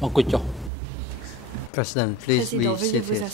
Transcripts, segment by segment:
En. President, please be seated.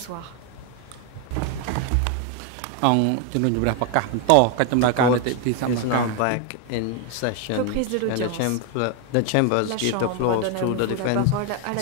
Back in session and the chamber the chambers give the floor to the defense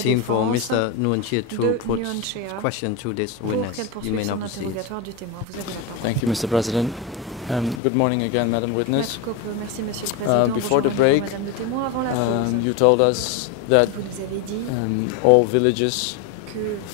team for Mr Nuon Chea to put question to this witness. you may now proceed. Thank you Mr President. Um, good morning again, Madam Witness. Maître Koppe, merci Monsieur le Uh, before the break, Madame le témoin, avant la Um, you told us that vous nous avez dit um, all villages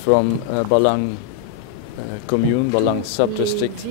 from uh, Balang uh, commune, Balang sub-district,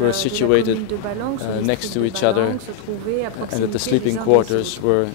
were situated, de Balang, uh, next to each other, Balang, se trouvaient à and that the sleeping les uns des quarters were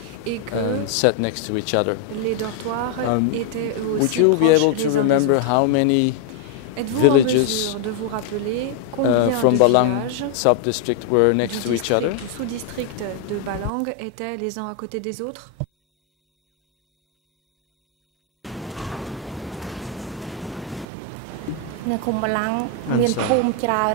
um, set next to each other. Um, Would you be able to remember how many Êtes-vous de vous rappeler euh, combien uh, from de Balang villages were next to each other? sous-districts de Balang étaient les uns à côté des autres?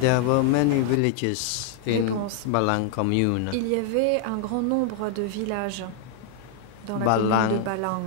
There were many villages in Balang commune. Il y avait un grand nombre de villages dans la Balang. commune de Balang.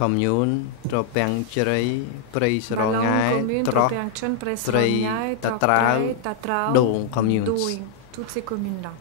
ខំញូនត្រពាំងជ្រៃព្រៃស្រងាយត្រោះព្រៃតាត្រាវដងខំញូន toutes ces communes là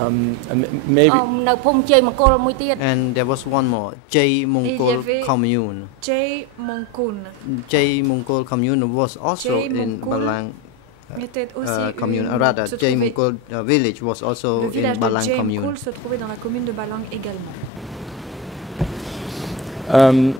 um maybe នៅភូមិជ័យមង្គលមួយទៀត and there was one more ជ័យមង្គល commune ជ័យមង្គលជ័យមង្គល commune was also in Balang uh, commune uh, rather se Jay trouvait- Mongkol uh, village was also Le in Balang commune se trouvait dans la commune de Balang également. um,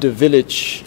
the village,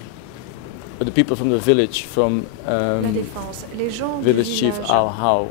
or the people from the village, from La um, défense. Les gens village chief village, Ao Hao,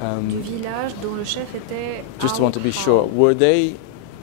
du um, village dont le chef était just Ao want to be Hao. sure, were they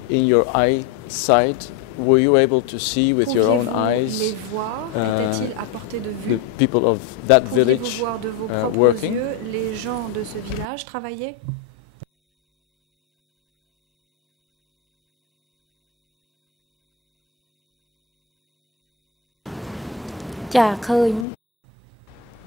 in your eyesight? were you able to see with your own eyes uh, the people of that village uh, working? Yeux, les gens de ce village travaillaient?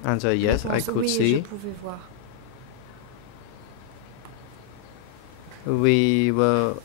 Answer yes, I could see. We were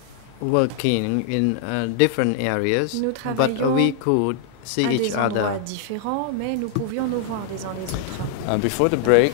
working in uh, different areas but we could see à each des other différents, mais nous pouvions nous voir les uns les autres. Uh, before the break,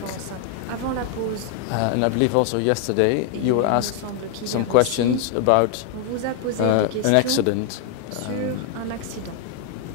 Avant la pause, uh, and I believe also yesterday, you were asked semble qu'hier some aussi, questions about on vous a posé uh, an accident, sur um, un accident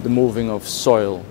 the moving of soil.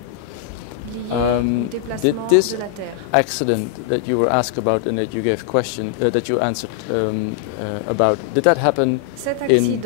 Um, did this de la terre. accident that you were asked about and that you gave question uh, that you answered um, uh, about, did that happen in-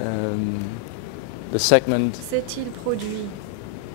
um, the segment produit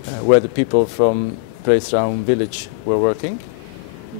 uh, where the people from Preisraum village were working?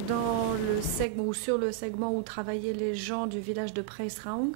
dans le segment ou sur le segment où travaillaient les gens du village de Preisraung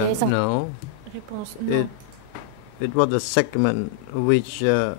answer no it it was a segment which uh,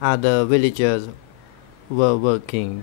other villagers were working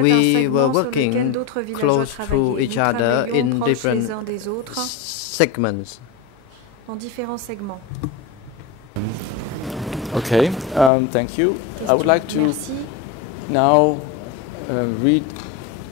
we were working lequel d'autres villageois close to each other in different les uns des autres segments en différents segments. Okay, um, thank you. I would like to Merci. now uh, read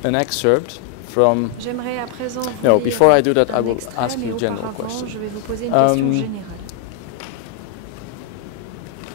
an excerpt from. J'aimerais à présent vous No, before I do that, I will ask you a general question. Je vais vous poser une Um.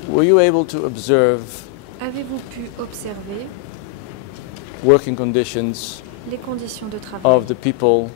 Were you able to observe Avez-vous pu observer working conditions les conditions de travail of the people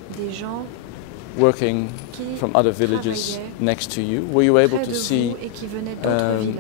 working from other villages next to you? Were you able to see vous et qui venaient d'autres um,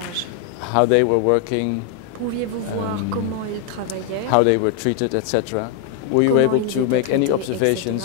how they were working, um, comment ils travaillaient how they were treated, etc.? Were you able to make any observations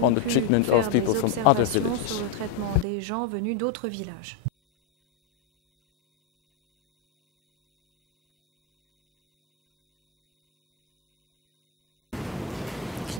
on the treatment of people from other villages?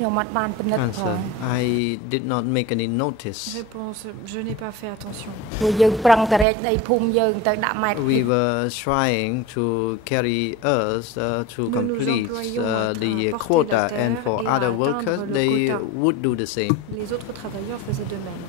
ខ្ញុំអត់បានពិនិត្យផង answer I did not make any notice Réponse Je n'ai pas fait attention. ព្រោះយើងប្រឹងតែរែកដីភូមិយើងទៅដាក់ម៉ែត្រ we were trying to carry us uh, to Nous nous complete employions uh, à the porter la quota and terre for et à other atteindre workers le they quota. would do the same Les autres travailleurs faisaient de même.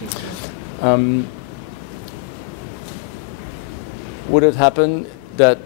Question. Um, would it happen that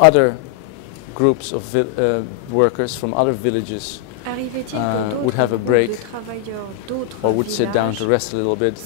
other groups of uh, workers from other villages uh, would have a break de travailleurs d'autres or would sit down to rest a little bit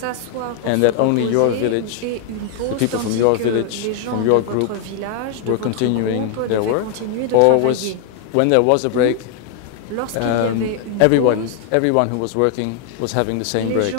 and that only your village, the people from your village, from your group votre village, de were continuing their work? Or was, when there was a break, um, everyone, everyone who was working was having the same break?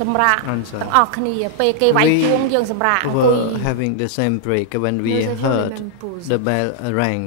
សម្រាប់ Answer. ទាំងអស់គ្នាពេលគេវាយ We ជួងយើងសម្រាប់អង្គុយ were having the same break when we Nous avions les heard mêmes pauses the bell rang.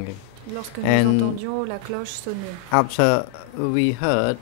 lorsque nous and- entendions la cloche sonner. After we heard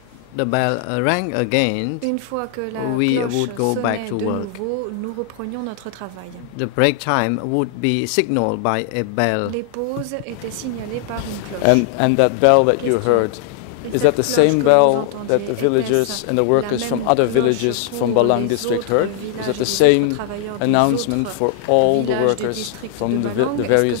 the bell rang again, Une fois que la We cloche would go back sonnait to de work. nouveau, nous reprenions notre travail. the break time would be signaled by a bell. Les pauses étaient signalées par une cloche. And, and that bell that you heard, Et is that the same bell that the villagers and the workers from other villages from Balang district heard? Is that the same announcement for all the workers from the, vi the various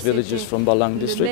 villages from Balang district?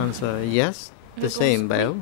Answer yes, the same bell.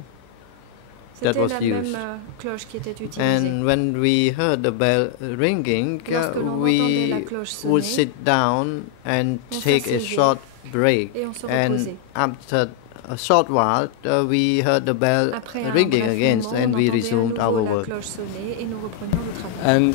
C'était was used. même euh, cloche qui était utilisée. And when we heard the bell ringing, uh, Lorsque l'on entendait la we cloche would sit down and take a short break. et on se And after a short while, uh, we heard the bell ringing again, and we resumed our work. cloche sonner et nous reprenions le travail. And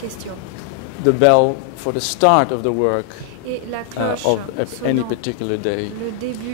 Question. the bell for the start of the work uh, of of any particular day,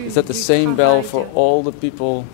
is that the same bell for all the people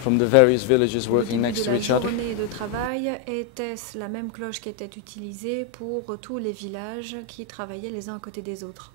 from the various villages working de travail était-ce la même cloche qui était utilisée pour tous les villages qui travaillaient les uns à côté des autres?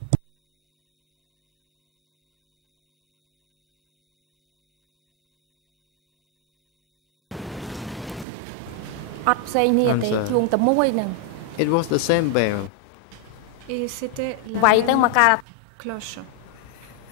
It was the same bell. Et c'était la même cloche.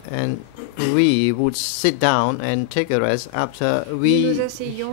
And we would sit down and take a rest after we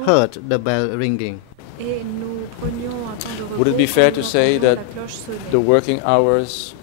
heard the bell ringing. et nous prenions un temps de repos. Would it be fair to say that la cloche sonner. The working hours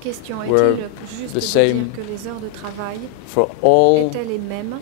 were the same dire que les heures de travail for all étaient les mêmes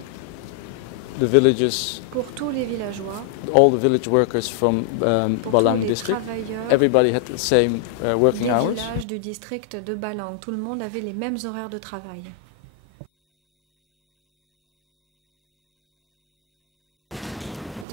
the villages, pour tous les villageois, all the village workers from um, Balang district? Everybody had the same uh, working hours?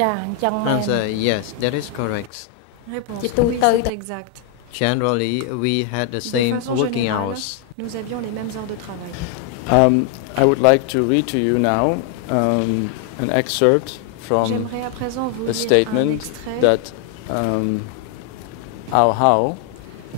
ចាអញ្ចឹងមែន Answer yes, that is correct. Réponse C'est tout oui, teuil. c'est exact. Generally, we had the De same façon working générale, hours. Nous avions les mêmes heures de travail. Um, I would like to read to you now um, an excerpt from J'aimerais à présent vous a lire un statement extrait that um, Ao Hao,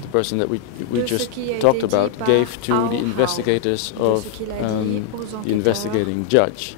the person that we, we De ce just qui a été talked dit about, par gave to Ao the Hao, investigators de of ce qu'il a dit um, aux the enquêteurs investigating judge.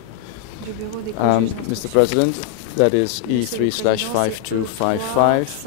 du bureau des Um, juges Mr. d'instruction. President, that is E3 slash 5255,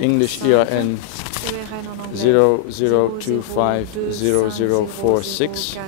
English 5255, ERN ERN en anglais, 00250046, 00250046,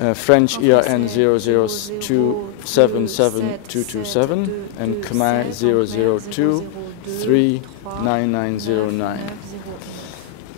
uh, French en ERN français, 0027727, and Khmer 002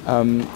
Um,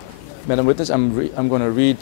Madam Witness, I'm, re- I'm going to read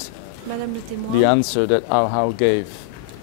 Madame le témoin, the answer that Ao Hao gave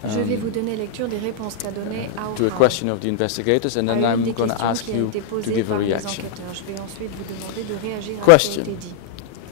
je vais um, vous donner lecture des réponses qu'a donné Ao to a question of the investigators, and then I'm going to ask you to give a reaction. Je vais ensuite vous demander de réagir à Question. ce qui a été dit.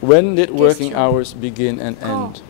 When did working Question. hours begin and end?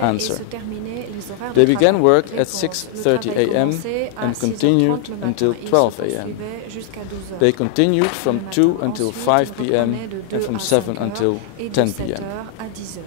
Answer. et se terminaient les horaires They began work at 6:30 a.m. and continued until 12 a.m. poursuivait jusqu'à 12 They continued from 2 until 5 p.m. and from 7 until 10 p.m. heures à 10 heures.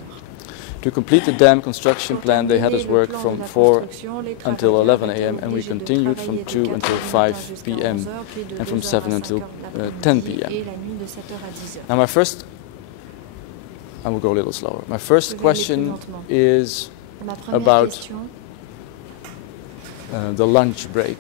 To complete the dam construction plan, they had us work from 4 until 11 a.m. and we continued from 2 until heures du matin 5 p.m. 11 heures, puis de and from 7 until uh, 10 p.m. et la nuit de 7 heures à 10 heures. Now, my first, I will go a little slower. My first vais aller plus question is about uh, the lunch break.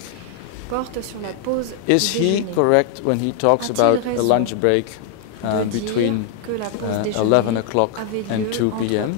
porte sur la pause Is he correct when he talks about a lunch break Euh, between uh, 11 o'clock and 2 p.m.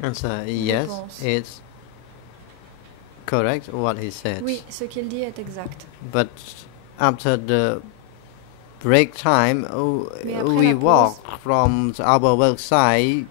Answer yes, it's correct what he said. Oui, ce qu'il dit est exact. But after the break time, we walk from our work site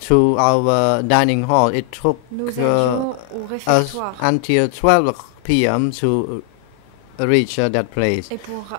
to our dining hall. It took uh, us until 12 p.m. to reach uh, that place.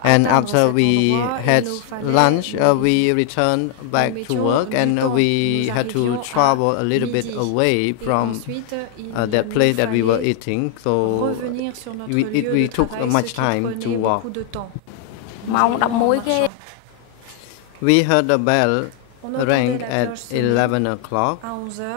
And after we had lunch, uh, we returned back to work and we had to travel a little bit away from uh, that place that we were eating. So we, it, we took much time to walk. We heard a bell rang at 11 o'clock,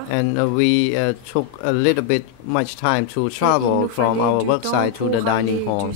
and uh, we uh, took a little bit much time to travel from our worksite to the dining hall.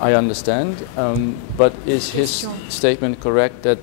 I understand, um, but is his statement correct that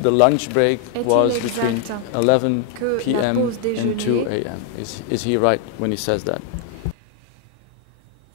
the lunch break was between 11 p.m. and 2 a.m.? Is, is he right when he says that?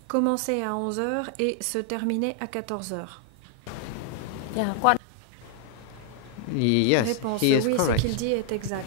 Commençait à 11h et se terminer à 14h. Yes, Réponse he is oui, ce correct. qu'il dit est exact.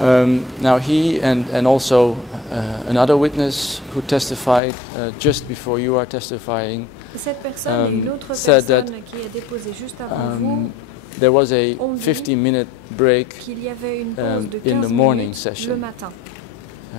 Um, now he and, and also uh, another witness who testified uh, just before you are testifying, Cette personne Um, said that, qui a déposé juste avant vous um, there was a on dit 50 minute break. y avait une pause um, de in the morning session. le matin.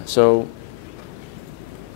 So pendant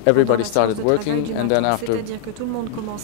everybody started working, and then after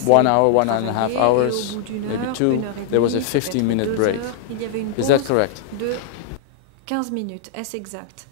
one hour, one and a half hours, maybe two, there was a 15 minute break. Is that correct? 15 minutes, est exact?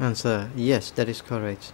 Answer Yes, that is correct.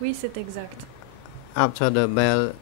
Oui, c'est exact. After the bell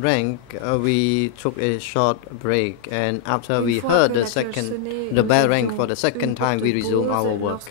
rank, uh, we took a short break, and after we heard the second, the bell rang for the second time, we resumed our work.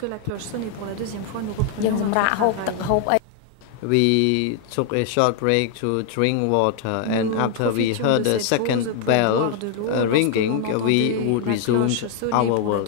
We took a short break to drink water, and after we heard the second bell uh, ringing, we would resume our work.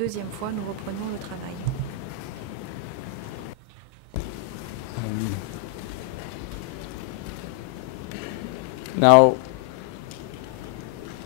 Now,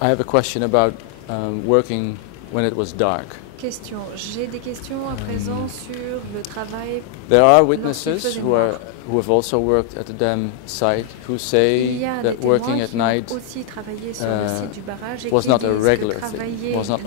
I have a question about um, working when it was dark. Question. J'ai des questions à présent sur le travail. There are witnesses who are who have also worked at the dam site who say y a des that working at night aussi travaillé sur le uh, site du barrage et was not a regular thing, was not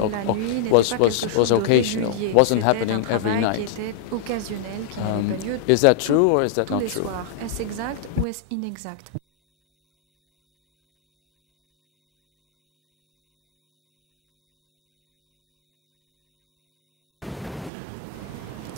was- was- was occasional, wasn't happening every night. qui était occasionnel, qui Um, n'avait pas lieu is that true or is that not true?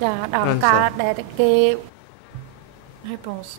ចាដល់ Answer. ការដែលគេ Réponse.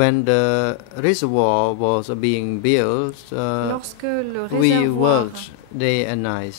When the reservoir was being built, uh, Lorsque le we réservoir worked day and night.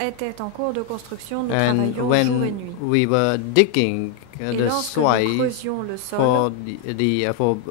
était en cours de construction, nous And travaillions jour et when nuit. we were digging uh, Et the lorsque nous soil creusions le sol for the, the uh, for b-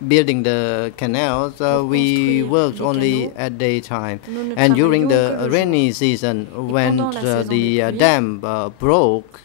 building the canals, uh, Pour we construire worked les only canaux, at daytime. nous ne And during travaillions que the le jour. rainy season, when pendant la uh, saison the des uh, pluies, dam uh, broke,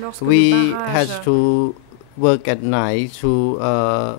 Lorsque we le had barrage to work at night to uh,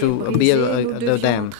to build, uh, the dam,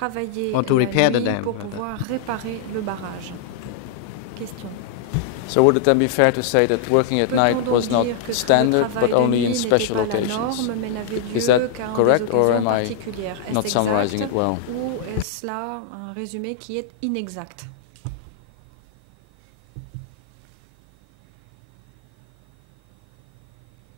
or to repair the dam, pour rather. pouvoir réparer le barrage. Question. So would it then be fair to say that working at night was not dire que le standard but only in special occasions? norme, mais n'avait Is that correct or am I particulières. Est-ce not summarising exact it well? Ou est-ce là un résumé qui est inexact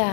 ចា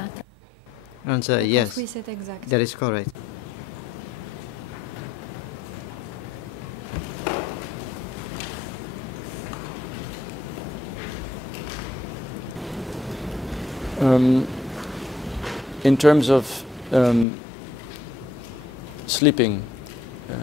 answer Réponse yes. Oui, c'est exact. That is correct. Um, in terms of um, sleeping uh,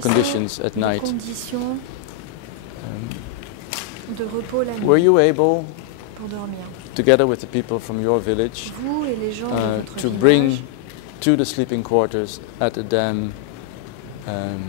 conditions at night, conditions um, de repos la nuit were you able, pour dormir. together with the people from your village, Vous et les gens de uh, votre to village, bring to the sleeping quarters at the dam um,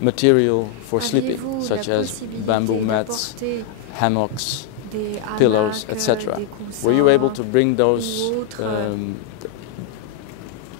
material for sleeping, aviez-vous la such as possibilité bamboo mats, d'apporter hammocks, des pillows, euh, etc. des coussins Were you able to bring those? ou autres, euh, Um, th-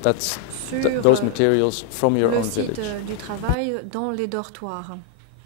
that's th- those euh, materials from your le own site village? euh, du travail dans les dortoirs.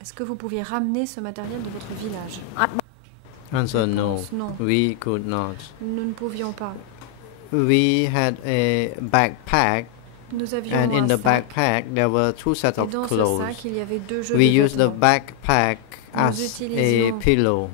Est-ce que vous pouviez ramener ce matériel de votre village Answer no. Non. We could not. Nous ne pouvions pas. We had a backpack, Nous avions and in the sac, backpack there were two sets of clothes. sac, il y avait deux jeux We de used the backpack Nous as a pillow.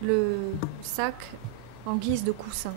Le sac en guise de coussin.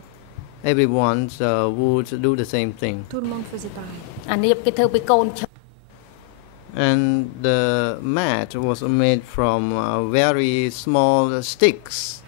Everyone uh, would do the same thing. Tout le monde faisait pareil. And the mat was made from uh, very small sticks.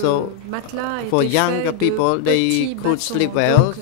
So, matelas For de people, they could sleep well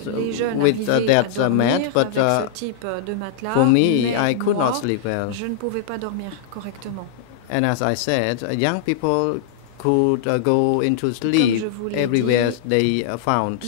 with uh, that uh, mat, but uh, ce type de matelas. for me, I could not sleep well. Je ne pas. And as I said, uh, young people could uh, go into sleep je vous l'ai everywhere dit, they uh, found.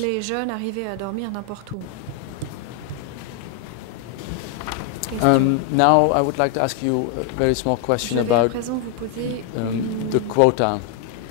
Um, now I would like to ask you a very small question about présent vous poser um, une the quota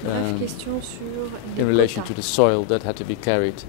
um, in relation to the soil that had to be carried.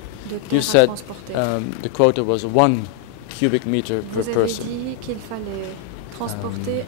You said um, the quota was one cubic meter per Vous avez person.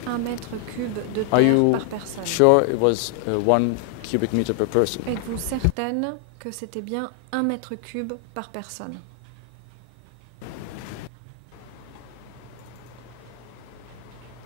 un mètre cube de terre par personne. Sure, it was uh, one cubic meter per person? Êtes-vous certaine que c'était bien un mètre cube par personne?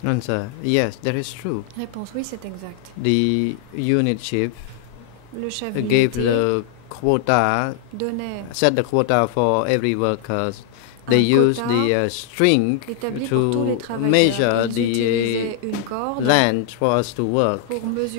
Answer: Yes, that is true. Réponse oui, c'est exact. The unit chief Le chef gave the quota, donnait set the quota for every workers. They un used the uh, string établi pour tous les to measure the utilisaient land for us to work.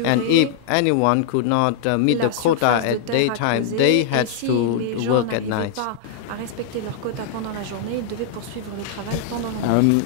And if anyone could not uh, meet the quota at daytime, creuser, they had si to work at night. pas à respecter leur quota pendant la journée, ils devaient poursuivre le travail pendant la nuit. Um,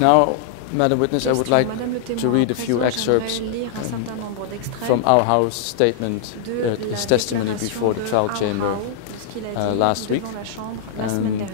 now, Madam Witness, I would like Madame le témoin, to read a few excerpts j'aimerais lire un um, certain nombre d'extraits from our house statement, uh, his testimony before the trial chamber. Hao, de ce qu'il a uh, last week. la chambre la Um.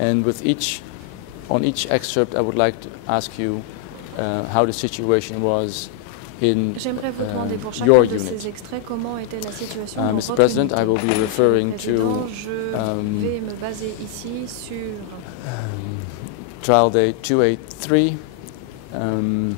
And with each, on each excerpt, I would like to ask you uh, how the situation was in J'aimerais vous demander pour uh, your unit. ces extraits comment était la situation Uh, Mr. President. I will be referring to um, vais me baser ici sur um, trial day 283. Um,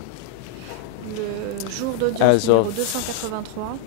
le jour d'audience As of 283,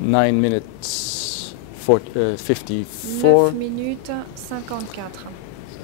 9 minutes for, uh, 54. 9 minutes 54.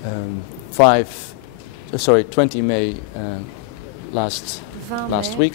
um, 5, uh, sorry, 20 May uh, last, 20 last week.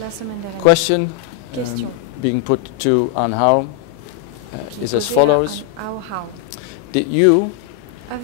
la semaine dernière. Question Question. um, being put to Ao Hao uh, is as follows. Did you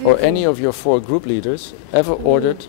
or any of your four group leaders ever ordered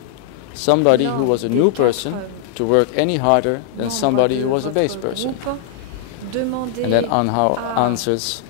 somebody who was a new person to work any harder than somebody who was a base person? And then Ao Hao à answers,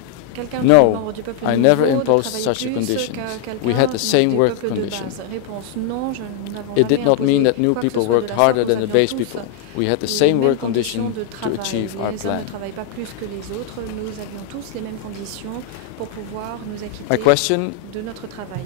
No, est membre du peuple I never imposed such conditions. que quelqu'un We had the same work peuple de conditions. base. Réponse non, je nous n'avons It did not mean that new quoi que ce people worked harder than the base people. Euh, we had the same work conditions conditions to achieve our Les uns ne plan. travaillent pas plus que les autres. Nous avions tous les mêmes conditions pour pouvoir nous My question de notre travail.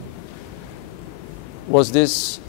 was this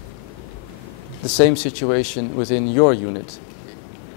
the same situation within your unit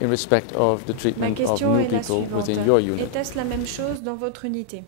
in respect of the treatment of new people within your unit? Était-ce la même chose dans votre unité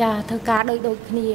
ចាធ្វើការដូចដូចគ្នា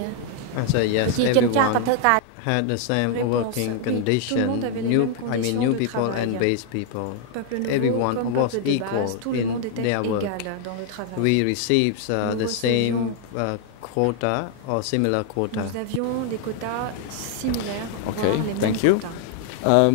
Answer: ព Yes. ជាជនចាស់ក៏ Everyone ធ្វើការ had the same Réponse, working oui. Tout le condition. monde avait les New, mêmes I mean, conditions new de people and travail. base people. Peuple nouveau Everyone comme was peuple de equal base, tout le in monde était their work. égal dans le travail. We received uh, Nous the same uh, quota or similar quota. Nous avions des quotas similaires, Okay, voire les thank mêmes you. quotas. Um,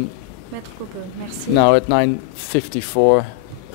Maître Coppeux, merci. now at 9:54,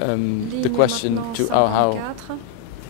um, the Ligne question maintenant to our how 54,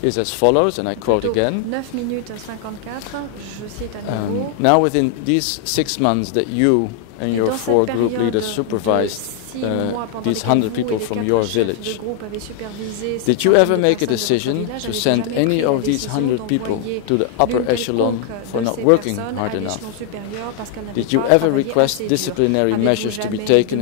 is as follows, and I quote again. 9 minutes 54, je cite à Um, now, within these six months that you and your four group leaders supervised uh, these 100 people from your village, groupe avez supervisé did you ever make a personnes de votre decision to send any of these 100 people to the upper echelon for not working hard enough? l'échelon supérieur parce qu'elles n'avaient Did you ever request disciplinary measures to be taken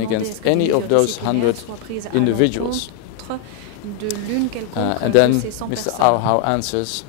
against ce que des any of those 100 soient prises à individuals? De l'une quelconque Uh, and de then ces 100 Mr. Ao Hao answers,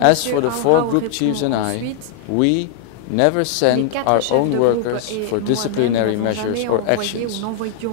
As for the four group chiefs and I, we never send our own workers for disciplinary measures or actions,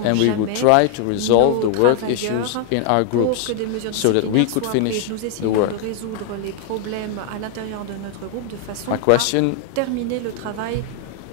and we would try to resolve the work issues in our groups que des mesures so that we could finish the work. de résoudre les problèmes à l'intérieur de notre groupe de façon My question à terminer le travail.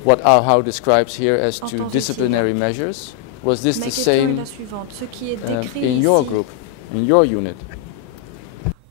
what Ao Hao describes here as to disciplinary measures, was this the same la suivante. Ce qui est um, in your group, in your unit.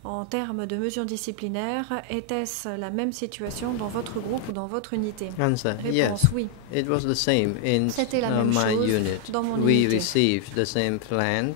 En termes de mesures disciplinaires, était-ce la même situation dans votre groupe ou dans votre unité? Answer, Réponse yes. oui. It was the same in C'était la uh, même my chose unit. Dans mon We unité. received the same plan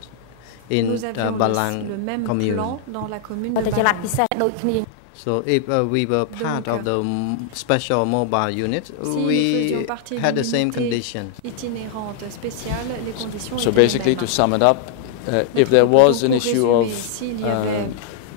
in Nous avions Balang le même commune. plan dans la commune de Balang. So if uh, we were part Donc, of euh, the special mobile unit, si we had the same condition. Itinérante spéciale, les conditions so basically, to sum it up, Uh, if there was an issue of uh,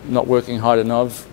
not working hard enough,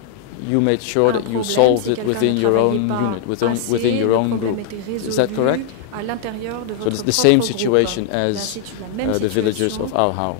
you made sure that you solved it within your own unit, within, within your own group. Is that correct? So it's the same situation as uh, the villagers of Ao Hao.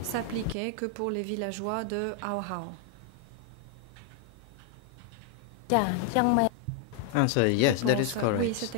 Answer ah, yes, that is correct.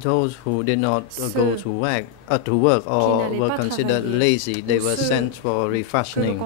Those who did not uh, go to work, uh, to work or were considered lazy, they were sent for refashioning.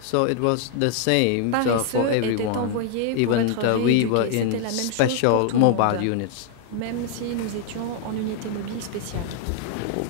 So it was the same uh, for everyone, even être uh, we were in C'était la même chose special pour tout le mobile units. même si nous étions en unité mobile spéciale.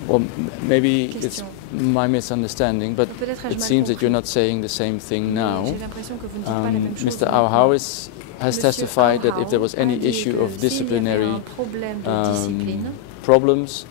Well, m- maybe it's my misunderstanding, but it mal seems that you're not saying the same thing now. J'ai l'impression que vous ne dites pas la Um. Mr. maintenant. Ao Hao is, has testified that if there was any issue of s'il y avait disciplinary un problème de um, problems,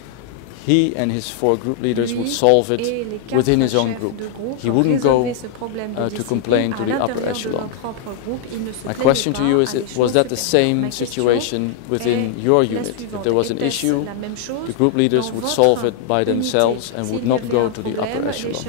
he and his four group leaders would solve it et les quatre within his own group. He wouldn't go, résolvaient ce problème de uh, to complain to the upper echelon. leur propre groupe. Ils ne se My question to you is, was that the same situation within your unit? If there was an issue, la même chose the group leaders would solve it by themselves and would not go to the upper echelon.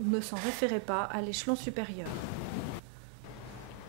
Ne s'en remettaient pas à l'échelon supérieur.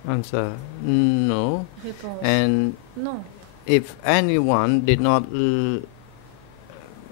Answer no. Réponse And non. if anyone did not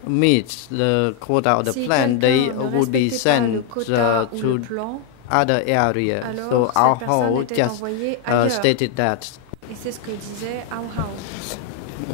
meet the quota of the si plan, they quelqu'un ne would be respectait pas le sent quota uh, to plan, other areas. So our était just uh, stated that. Et c'est ce que disait Ao Hao.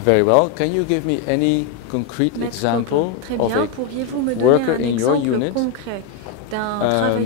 Very well. Can you give me any concrete Maître example of bien. a Pourriez-vous me donner worker un in your unit, concret? Euh,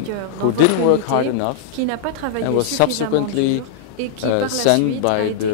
who didn't work hard enough and was subsequently et qui euh, par la suite a été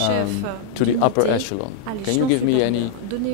um, to the upper echelon. Can you give me any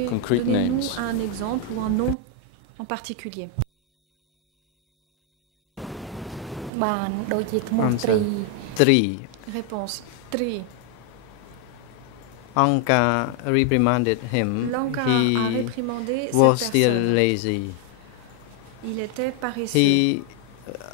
concrete names? un exemple ou un nom en particulier. Answer. Three. Réponse. Three. Angkar reprimanded him. He was still lazy. Il était paresseux. He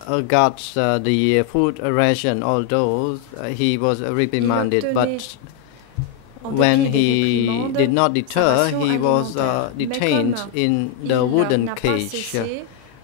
uh, got uh, the food ration, although uh, he was reprimanded, but when he did not deter, he was uh, detained in the wooden cage.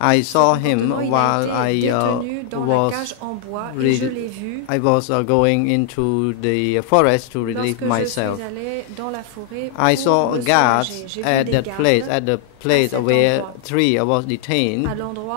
I saw him comportement, il a while I uh, détenu dans la was cage en bois et re- je l'ai vu I was uh, going into the forest to relieve myself. je suis allé dans la forêt I saw me a guard soulager. J'ai vu at that place, at the place where three was detained.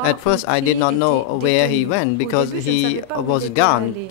At first, I did not know where he went because début, je ne he savais pas où was gone. allé.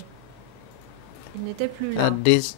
Il n'était plus Uh, this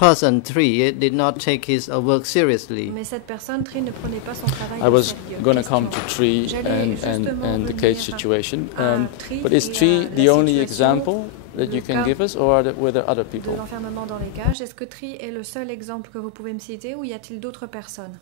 person three did not take his uh, work seriously. Mais cette personne, Tri, ne prenait pas son travail I was going to come to Question. tree and, and, and the venir cage situation. Um, Tri but is et à tree la the only example that you can give us, or are there, were there other people? l'enfermement dans les cages. Est-ce que Tri est le seul exemple que vous pouvez me citer ou y a-t-il d'autres personnes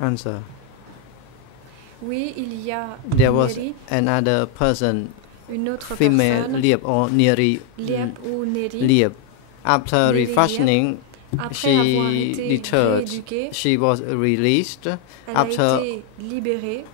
Answer. Oui, il y a There was another person, une autre female Liep or Liep ou Neri. Liep. After Neri refashioning, she deterred. She was released. elle after- libérée.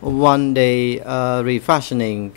One day, uh, refashioning.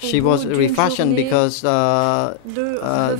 She was refashioned because uh, Uh,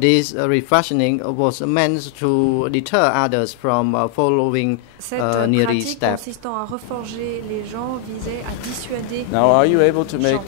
this uh, refashioning was meant to deter others from uh, following Cette uh, Neri pratique step. consistant à reforger les gens visait à dissuader Now, are you able to make gens.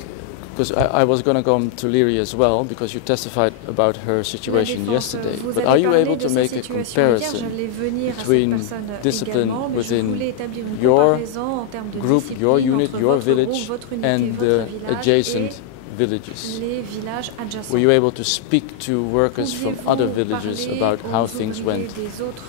Because I, I was going to come to Leary as well, because you testified about her situation yesterday. But are you able to make a comparison j'allais venir à cette between discipline également, mais je within voulais établir une your comparaison en termes de group, your unit, your village, groupe, votre unité, and the adjacent villages? les villages adjacents. Were you able to speak to workers from other villages about how things went?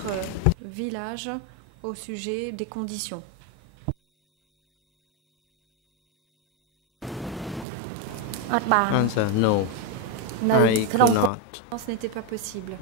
euh, au sujet des conditions Answer no. No, I could not.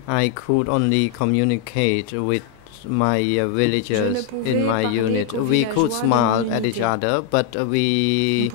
I could only communicate with my uh, villagers in my unit. We could smile at each other, but we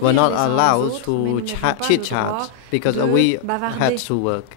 were not allowed to chit chat because we had to work.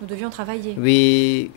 We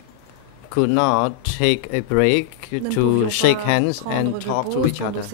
could not take a break to shake hands and talk to each other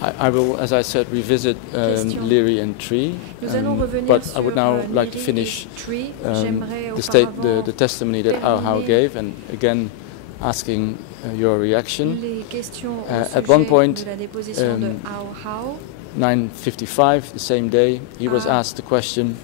nous serrer la main et discuter. I, I will, as I said, revisit um, Leary and Tree, um, but I would now euh, like to finish um, the, state, the, the testimony that Ao Hao gave, and again asking uh, your reaction. les questions au Uh, at one point, de la déposition de um, Ao Hao. 9:55, the same day, he was Ah. asked the question.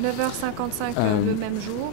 9h55 le même jour.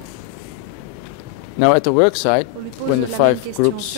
Now, at the work site, On lui pose when the five groups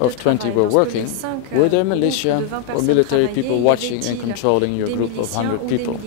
of 20 were working, were there militia or military people watching and controlling your group of 100 people?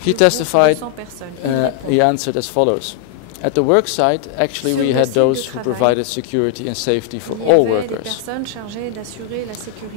He testified, 100 personnes. Il Uh, he answered as follows. At the work site, actually, we had those who provided security and safety for all workers.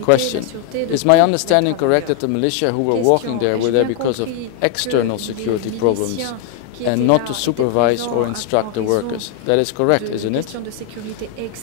Question. Is my understanding correct that the militia who were walking there were there because of external security problems and not to supervise or instruct the workers. That is correct, isn't it?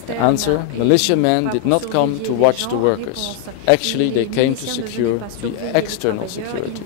The answer, militiamen did not come to watch the workers. Actually, they came to secure the external security.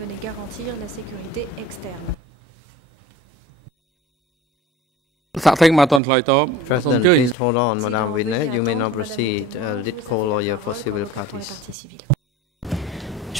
President, please hold on, Madame Winner. You may now proceed. Uh, lead co-lawyer for civil parties.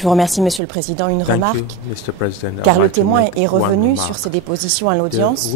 Je vous remercie, Monsieur le Président. Une Thank remarque, you, car le témoin est revenu sur ses dépositions à l'audience.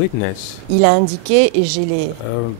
Il a indiqué, et j'ai les, uh,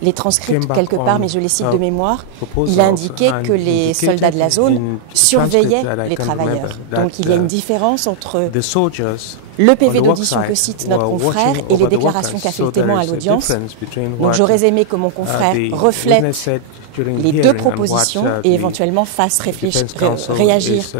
les transcripts quelque part, mais je les cite de mémoire. Il a indiqué que les soldats de la zone surveillaient les travailleurs. Donc il y a une uh, différence entre the soldiers le on PV the d'audition que worksite cite notre were confrère watching et les over the déclarations workers. qu'a fait So le témoin à there is a l'audience. difference between Donc what, j'aurais aimé que mon uh, confrère the witness reflète said during les the deux hearing and what, propositions uh, et the éventuellement fasse réfléchir, defense counsel réagir is, uh,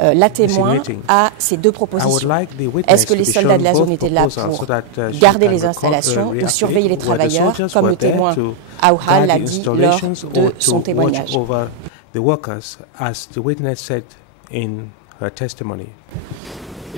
euh, la témoin insinuating. à ces deux I would propositions. like the witness Est-ce que to les be soldats de la shown zone both étaient là proposals pour so that, uh, she garder can les record, uh, installations ou react surveiller les whether travailleurs, soldiers comme were le there témoin to Ao Hao guard l'a the dit lors installations de or son to watch témoignage.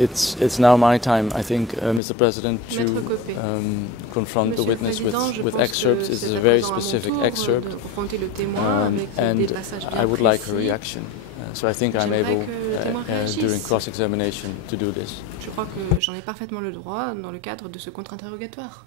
Over the workers, as the witness said in her testimony. It's, it's now my time, I think, uh, Mr. President, to Maître Koppe. um, confront the Monsieur le witness with, Président, je with pense excerpts. que This is c'est a à very présent à mon specific tour excerpt, de confronter le témoin um, avec des and passages bien I would like a précis. reaction. Uh, so I think I'm J'aimerais able, que le témoin uh, uh, during réagisse. cross-examination, to do this. Je crois que j'en ai parfaitement le droit dans le cadre de ce contre-interrogatoire.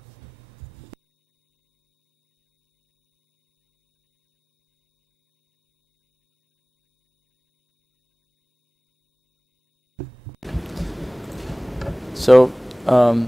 So, um,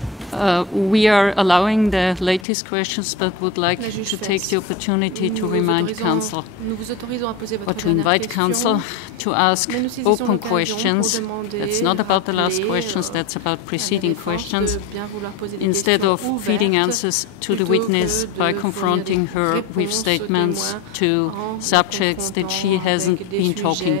Uh, We are allowing the latest questions, but would like to take the opportunity to remind Counsel Nous vous autorisons à poser or to invite. Counsel to ask Mais nous saisissons open questions. That's not about the last questions, euh, that's about preceding questions. de bien vouloir poser des Instead of feeding answers to the witness by confronting her with statements to subjects that she hasn't been talking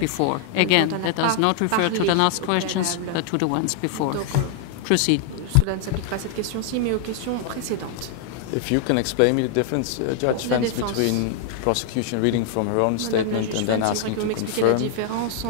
before. Again, that does not refer to the last questions, but to the ones before. Euh, Proceed. Cela ne s'appliquera à cette question-ci, mais aux questions précédentes. If you can explain me the difference, uh, Judge défense. between prosecution reading from her own statement and then asking to confirm,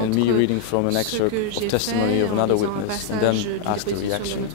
and me reading from an ce excerpt of testimony of another witness, and then ask the reaction.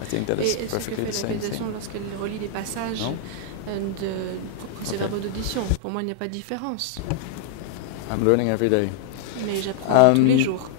I think that is perfectly the same thing. Non? euh, de procès-verbaux d'audition. Pour moi, il n'y a pas de différence, I'm learning every day. mais j'apprends tous les Um, jours.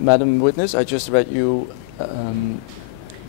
Madam Witness, I just read you um,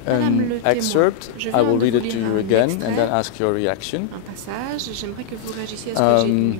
an excerpt. I will read it to you again extrait. and then ask your reaction. Un passage, j'aimerais que vous réagissiez à ce que j'ai Um, lu.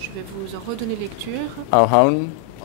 Je vais vous en redonner lecture. Ao Hao,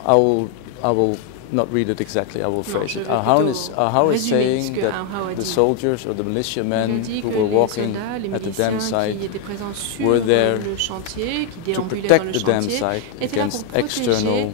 I will, I will not read it exactly, I will phrase je it. Ao Hao is, Ao Hao is saying that the soldiers or the Il a militiamen who were walking soldats, at the dam site qui étaient présents sur were there chantier, to déambulaient dans le protect the dam site against external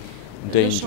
danger.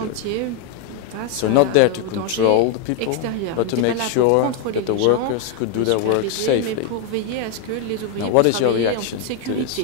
Chantier face So not there to control the people, but to make pas là pour sure that the workers could do their work safely. pour veiller à ce que les ouvriers Now, what puissent is your reaction toute to this?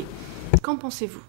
Qu'en pensez-vous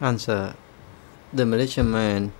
Answer. The militiamen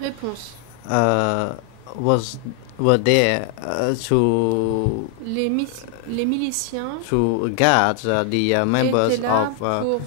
Réponse. uh, was were there uh, to Les, mis- les miliciens to guard uh, the uh, members of uh,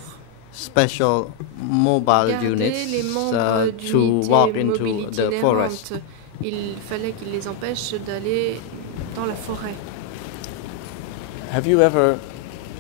special mobile units uh, to walk into the forest. Il fallait qu'ils les empêchent d'aller dans la forêt. Have you ever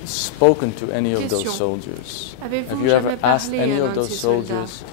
spoken to any of those soldiers? Have Avez-vous you ever asked any of those soldiers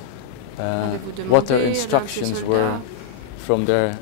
uh, what their à l'un de ces instructions were soldats from their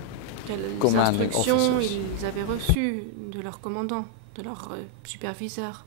quelles commanding instructions officers. ils avaient reçues de leur commandant, de leur euh, superviseur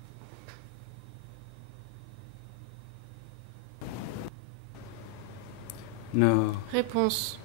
No, Réponse.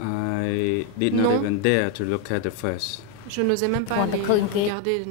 I did not Non. even dare to look at the face. Je n'osais même pas les regarder,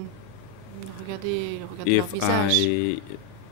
regarder, regarder leur If visage. I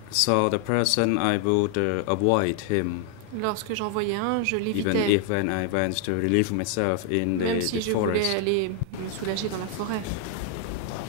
saw the person, I would uh, avoid him, Lorsque j'en voyais un, je even l'évitais, if when I went to relieve myself in même the, si the je voulais forest. aller me soulager dans la forêt.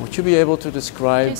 Would you be able to describe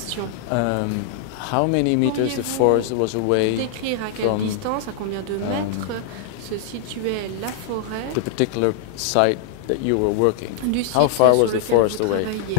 um, how many meters the Pourriez-vous forest was away, Décrire à quelle from, distance, à combien de mètres se situait la forêt the particular site that you were working? du site How far sur was the forest vous away? travailliez?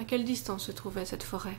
À quelle distance se trouvait cette forêt?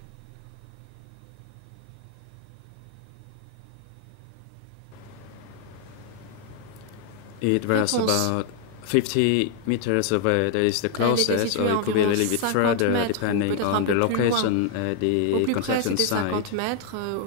It was about 50 meters away. That is the closest, or it could be a little bit further, depending on the peu plus loin. location at the construction site. mètres, euh,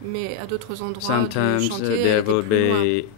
mais à d'autres endroits Sometimes uh, chantier, there était would be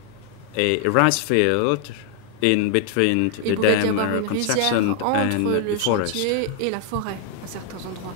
a rice field in between the dam avoir uh, construction and the forest. et la forêt, à certains endroits.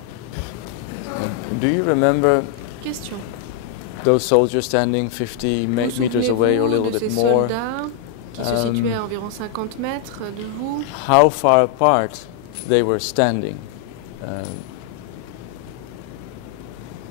Do you remember Question. those soldiers standing 50 meters away or a little bit ces more? Qui se Um, à environ 50 mètres de vous How far apart they were standing um,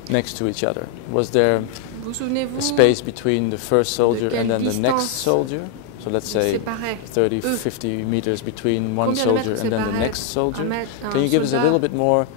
next to each other? Was there Vous souvenez-vous a space between the first soldier and then the next soldier? So let's say 30, eux? 50 meters between one soldier and then the next soldier. Can you give us a little bit more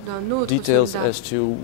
details as to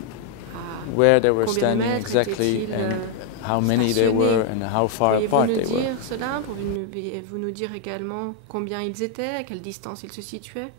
where they were standing exactly and euh, how many there were and how far Pourriez-vous apart nous they were? dire cela Pouvez-vous nous dire également combien ils étaient, à quelle distance ils se situaient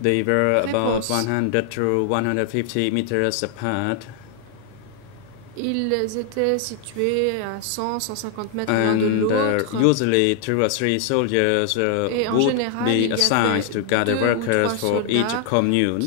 They were about Réponse. 100 to 150 meters apart, Ils étaient situés à 100, 150 mètres l'un de and uh, usually two or three soldiers uh, Et en would général, be assigned to gather workers for each commune.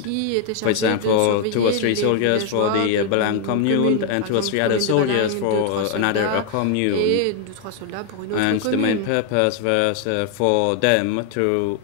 For example, two or three soldiers for the uh, commune and two or three other soldiers for uh, another uh, commune. deux, trois soldats pour une autre And the main purpose was uh, for them to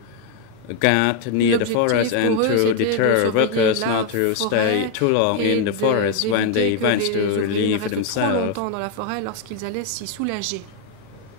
guard near the forest and to deter workers not to stay too long in the forest when they que went to relieve themselves. longtemps dans la forêt lorsqu'ils allaient s'y soulager.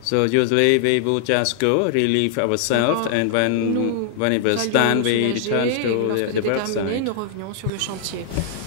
So usually we would just go relieve ourselves, and when when it was done, we returned to the, the work site. nous revenions sur le chantier.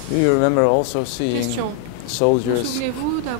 Do you remember also seeing soldiers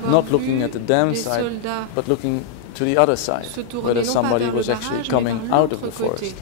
not looking at the dam des site but looking to the other side, se whether somebody was actually coming out of the forest.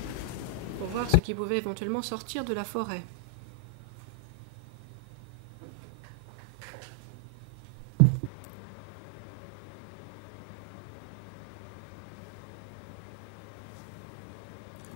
Pour voir ce qui pouvait éventuellement sortir de la forêt.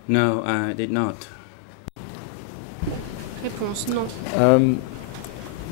No, I did not. Réponse non. Um,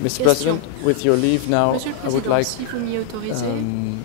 Mr. Question. President, with your leave now, Monsieur le I would Président, like si vous m'y autorisez, um,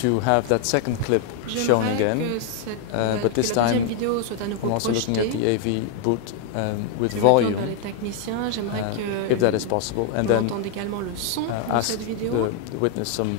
to have that second clip shown j'aimerais again. que, cette, uh, la- but que this la deuxième time vidéo soit à nouveau I'm also looking at the projetée. AV boot um, with Je me tourne volume, vers les techniciens. J'aimerais uh, que if that is possible, and on then entende également le son uh, de ask cette vidéo. the, the witness some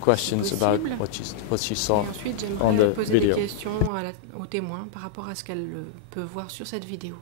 questions about possible. what she, what she saw. Et ensuite, on j'aimerais the poser video. des questions à la- au témoin par rapport à ce qu'elle euh, peut voir sur cette vidéo.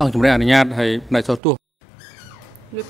អង្គជំរះអនុញ្ញាតឲ្យផ្នែកសោទ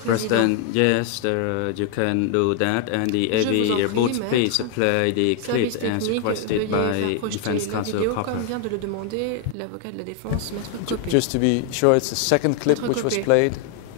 President, yes, there, you can do that, and the AV vous en prie, boot, please play the clip service as technique, requested by Defense Counsel Koppe. comme vient de le demander l'avocat de la défense, maître Ju- Copé. Just to be sure, it's the second clip which was played,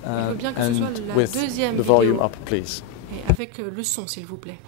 uh, faut bien que ce soit and with the volume up, please. Et avec le son, s'il vous plaît.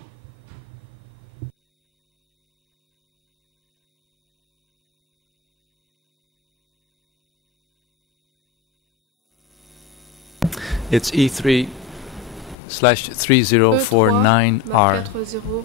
It's E3 slash E 3049R.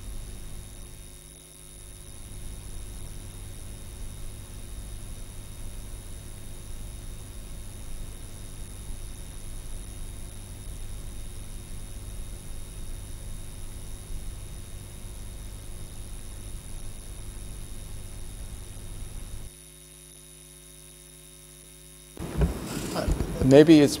Maybe it's,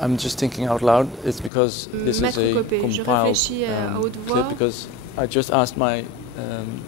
I'm just thinking out loud, it's because this is a Copé, compiled à um, clip because I just asked my um,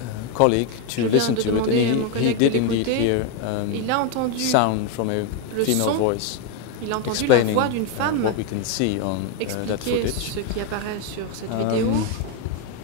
uh, colleague to listen to it and he, he did indeed hear um, sound from a female voice Il a entendu la explaining voix d'une uh, femme what we can see on uh, that footage. ce qui apparaît sur cette Um, vidéo.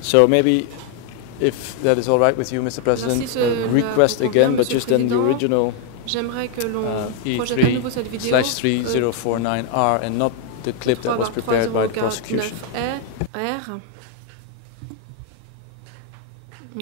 So maybe if that is all right with you, Mr. President, si uh, request again, but just then the original J'aimerais que l'on uh, projette à nouveau cette E3 vidéo. slash euh, 3049R and not the clip that was prepared by the prosecution. R.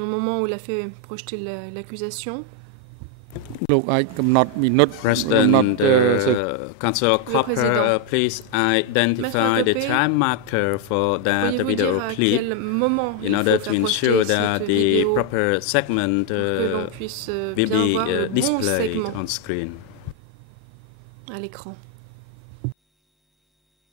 Au moment où il a fait projeter la- l'accusation, President, អឺ uh, Counsel Koppe, Président. uh, please identify the time marker for that video dire clip in order to ensure that the proper segment pour que l'on uh, euh, will be uh, displayed on screen.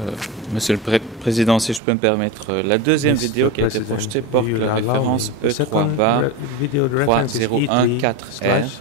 Euh, Monsieur le Pré- Président, si je peux me permettre, euh, la deuxième Mr. vidéo qui a été projetée porte you la référence me. The E3 second bar re- video, the reference is E3 3014R slash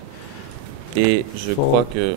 et je crois que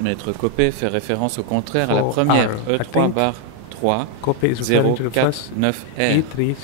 Maître Copé fait référence au contraire à la première R. I E3 think bar 3 Copy is referring to the first 049R. E3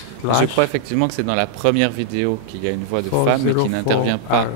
Je crois effectivement que c'est dans la première vidéo qu'il y a une voix de femme mais qui n'intervient pas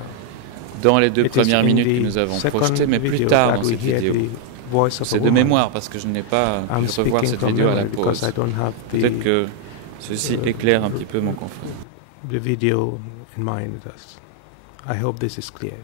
dans les deux premières in minutes que nous avons projetées, mais plus tard dans cette vidéo. The voice of a C'est de mémoire parce que je n'ai pas I'm pu revoir cette vidéo à la pause. Peut-être que ceci uh, éclaire un petit peu mon confrère. the video in mind with us. I hope this is clear.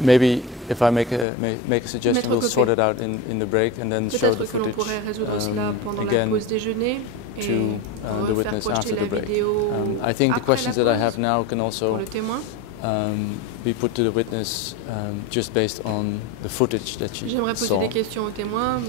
Maybe if I make a ma- make a suggestion, Maître we'll Copé. sort it out in, in the break and then show the footage pourrait résoudre cela um, pendant la again pause déjeuner et to uh, the witness after la the break. vidéo Um, I think the questions that I have now can pour also le témoin. Um, be put to the witness um, just based on the footage that she J'aimerais poser saw. des questions au témoin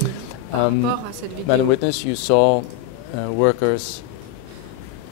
par Um, rapport à cette vidéo. Madam Witness, you saw uh, workers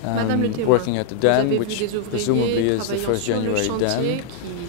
Madame le um, témoin, working at the dam, which presumably is the 1st January dam. qui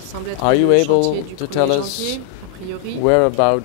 semble être Are you able to tell us janvier, a priori.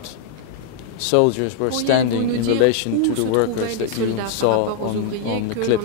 soldiers were standing in relation to the workers that you saw on, on the clip?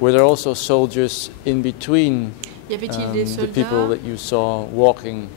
Were there also soldiers in between um, the people that you saw walking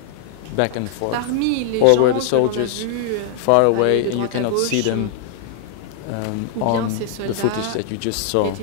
back and forth? Parmi les or were the soldiers vu, far away and you cannot gauche, see them um, on the footage that you just saw?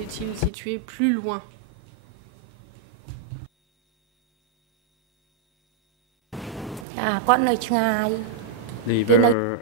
They were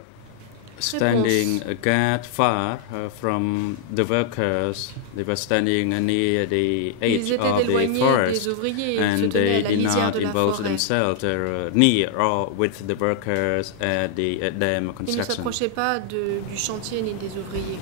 standing a guard far uh, from the workers. They were standing near the edge of the forest, des ouvriers, ils se and they did not involve themselves uh, near or with the workers at the uh, dam Ils ne construction. s'approchaient pas de- du chantier ni des ouvriers.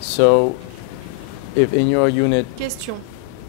So, if in your unit Question.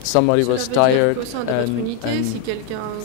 somebody was tired qu'au sein de votre and, unité, and si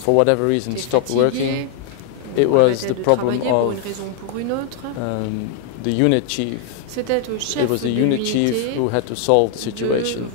for whatever reason stopped fatigué, working, it was the problem of une raison ou pour une autre, um, the unit chief. au chef It was the unit chief who had to solve the situation.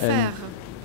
And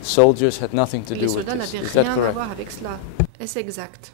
soldiers had nothing to do with this. Is that correct? voir avec cela. Est-ce exact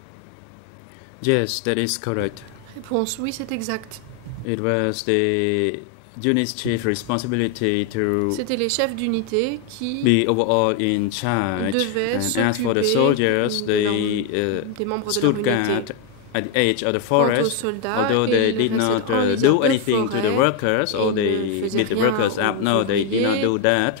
Yes, that is correct. Réponse oui, c'est exact. It was the unit chief responsibility to C'était les chefs d'unité qui be overall in charge. devaient And as for the soldiers, they uh, des membres de stood guard at the edge of the forest, soldats, although they did not uh, do anything to the workers or they beat the workers up. No, they did not do that,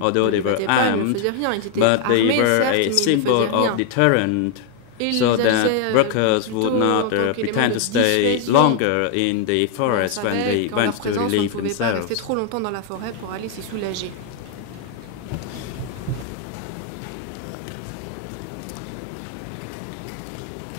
although they were pas, armed. faisaient rien, ils étaient But they were certes, a mais ils ne symbol of deterrent. Ils So agissaient, that workers would not uh, pretend to stay longer in the forest when they qu'en went to présence, relieve pouvait pas rester themselves. trop longtemps dans la forêt pour aller s'y soulager.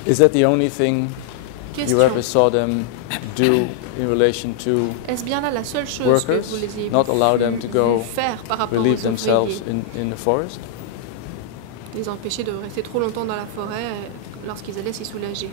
Is that the only thing you ever saw them do in relation to bien là la seule chose workers? que vous les Not allow them to go faire relieve themselves in, in the forest? Les empêcher de rester trop longtemps dans la forêt euh, lorsqu'ils allaient s'y soulager.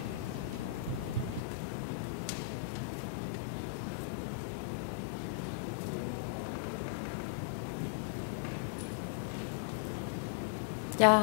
ចា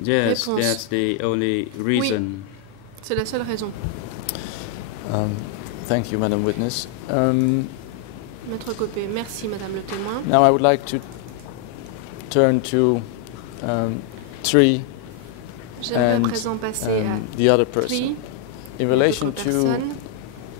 Yes, Réponse. that's the only reason. C'est la seule raison. Um, thank you, Madam Witness. Um, Maître Copé, merci Madame le témoin. now I would like to turn to um, three and um, the other person. In relation to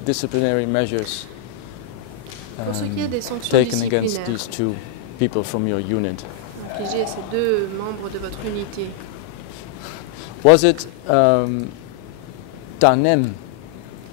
disciplinary measures Pour ce qui est um, taken against these two people from your unit. infligées à ces deux membres de votre unité. Was it um, Tanem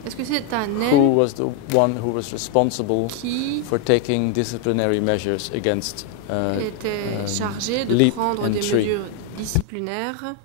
Est-ce que c'est un who M was the one who was responsible qui for taking disciplinary measures against uh, était um, chargé de prendre des mesures disciplinaires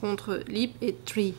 contre Leap et Tree?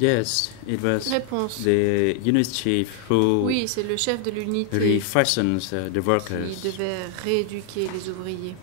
Yes, it was Réponse. the unit chief who Oui, c'est le chef de l'unité refashions uh, the qui workers. devait rééduquer les ouvriers.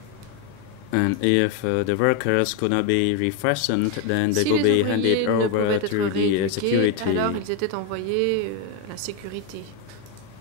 And if uh, the workers could not be refashioned, then they si would les be handed ne pouvaient over être to the uh, security. alors ils étaient envoyés euh, à la sécurité.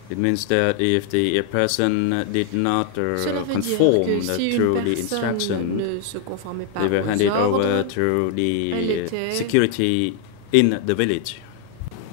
It means that if the person did not uh, Cela veut dire conform que si une the instruction, ne se conformait pas they were handed over ordres, to the security in the village.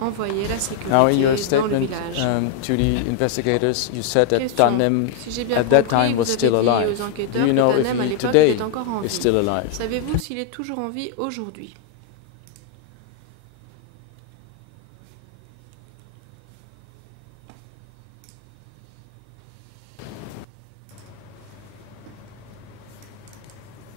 envoyée à la sécurité Now, in your statement um, to the investigators, you said that Question. Tanem Si j'ai bien at that time was still alive. Do you know if he today était encore en is still alive? Savez-vous s'il est toujours en vie aujourd'hui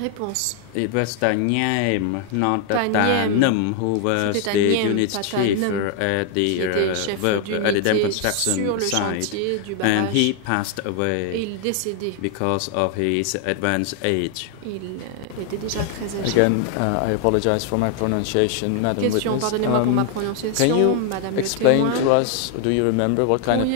Réponse. It was Tanyem, not Tanyem. Tanem, who was C'était the Tanyem, unit pas chief at qui the était uh, chef work at the dam construction site, chantier du and barrage. he passed Et away il est décédé. because of his advanced age. Il euh, était déjà très âgé. Again, uh, I apologize for my pronunciation, Madam Question, Witness. pardonnez-moi pour ma Um, prononciation, can you Madame explain to us, do you remember what kind of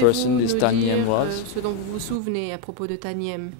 person this dire, euh, was? ce dont vous vous souvenez à propos de Tanyem Quel-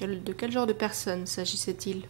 De quel genre de personne s'agissait-il?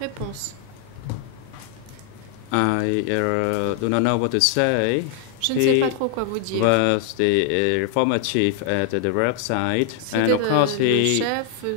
Réponse. I uh, do not know what to say. Je ne sais He pas trop quoi vous dire. was the uh, former chief at the work site, and of course he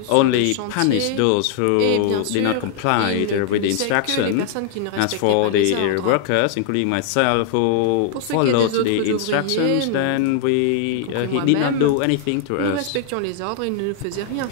only punished those who bien did not comply with the punissait que les instruction. personnes qui ne As for the uh, ordres. workers, including myself, who Pour ce qui est des followed the instructions, ouvriers, then we uh, he did not do anything to Nous us. respections les ordres, il ne nous faisait rien.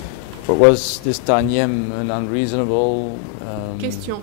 But was this Tanyem an unreasonable, um, Question.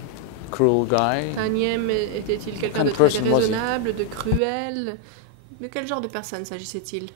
Cruel guy? Tanyem était-il quelqu'un de très déraisonnable, de cruel? De quel genre de personne s'agissait-il?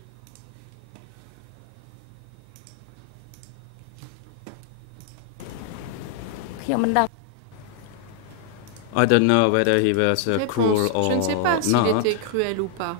I don't know whether he was uh, cruel Réponse. Je ne sais pas or s'il not. était cruel ou pas.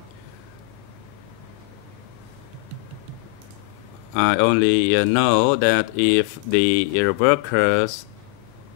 I only uh, know that if the workers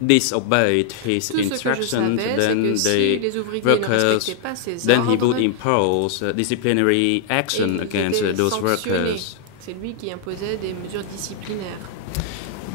disobeyed his Tout ce que je instructions, then si the les ouvriers ne workers, respectaient pas then he would impose uh, disciplinary action against uh, those workers. C'est lui qui imposait des mesures disciplinaires.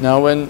Now, when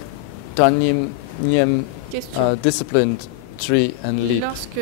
Tanyem Nyem, Question. uh, disciplined Tree and Leap, Lorsque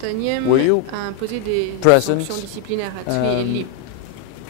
Tanyem Were you a imposé des present, sanctions disciplinaires à Tree et um,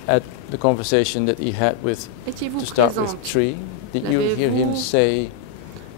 at the conversation that he had with, to start with Tree, did you hear him say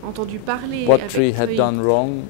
entendu parler what avec Tree had Tree done wrong?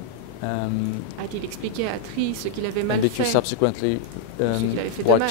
Um, A-t-il expliqué à Tree ce qu'il avait and mal did you fait subsequently um, qu'il avait fait de watch mal.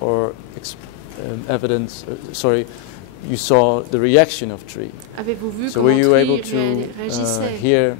or ex- um, evidence? Uh, sorry, you saw the reaction of Tree. Avez-vous vu So comment were you Tree able to uh, hear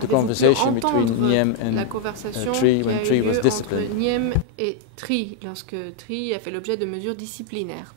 the conversation between la and conversation uh, Tree when Tree was disciplined? Niem et Tree lorsque Tree a fait l'objet de mesures disciplinaires?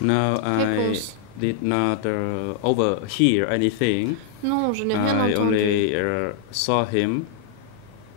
No, I did not uh, overhear anything. Non, je n'ai rien I entendu. only uh, saw him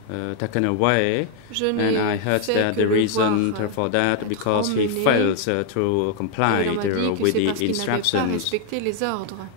uh, taken away, Je and I heard that the reason voir, for that because he failed uh, to Et comply uh, with the instructions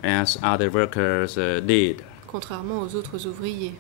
as other workers uh, did. contrairement aux autres ouvriers.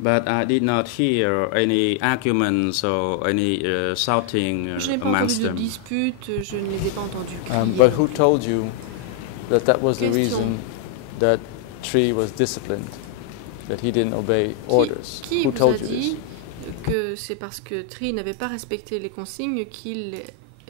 But I did not hear any arguments or any uh, shouting uh, Je n'ai pas amongst entendu de them. disputes, je ne les ai pas entendus Um, crier. but who told you that that was the Question. reason that Tree was disciplined, that he didn't obey orders? Qui who vous a told you dit this? que c'est parce que Tree n'avait pas respecté les consignes qu'il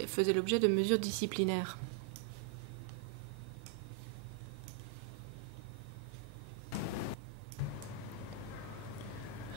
faisait l'objet de mesures disciplinaires?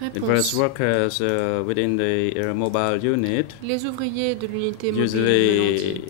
Réponse. workers uh, within the uh, mobile unit. Les ouvriers de l'unité mobile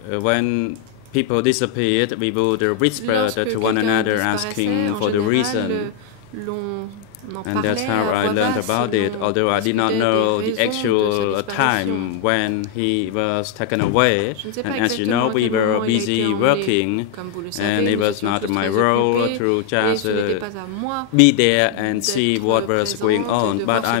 uh, when people disappeared, we would whisper Lorsque to one another asking for the reason. Euh, l'on en And that's how I learned about it, although I did not know the actual sa uh, disparition. time when he was taken away. Je ne sais pas And as you know, we were moment il a été busy working, Comme vous le and savez, it was not my role to et just uh, pas à moi be there and see what was going on. But I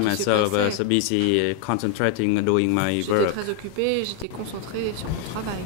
myself was busy uh, concentrating on doing my work. très occupée, j'étais concentrée sur mon travail.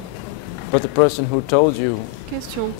But the person who told you Question.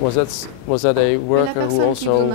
Was that, was that a worker who also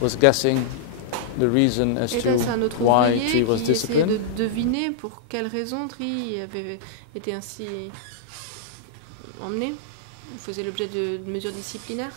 was guessing the reason as eh to why Tree was disciplined? de deviner pour quelle raison Tree avait été ainsi emmené, faisait l'objet de, mesures disciplinaires?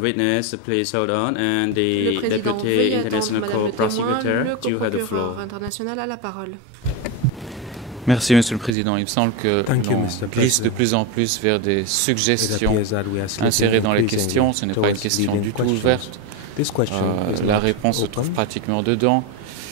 Witness, international la parole. Merci, Monsieur le Président. Il me semble que Thank you, l'on Mr. glisse de President. plus en plus vers des suggestions insérées dans les questions. Ce n'est pas une question du tout ouverte. This question Euh, la réponse se trouve pratiquement dedans.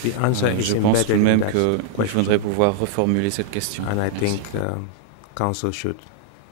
Euh, je pense tout de même qu'il question. faudrait pouvoir reformuler cette question. And I Merci. think um, council should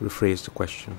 rephrase the question.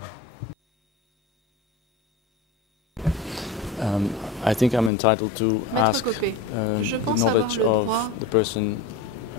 I think I'm entitled to Maître ask Copé, uh, je the knowledge le of the person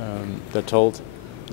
um, that told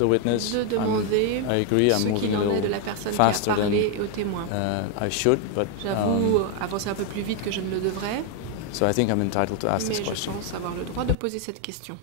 the witness. de I'm- demander I agree, I'm ce qu'il moving a en est de little la personne qui a faster than parlé au témoin. uh, I should, but J'avoue um, avancer un peu plus vite que je ne le devrais, so I think I'm entitled to ask mais this je question. pense avoir le droit de poser cette question.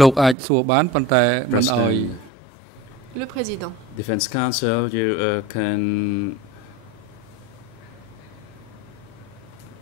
លោកអាចសួរបានប៉ុន្តែមិនអោយ President, Le président. Defense Counsel, you uh, can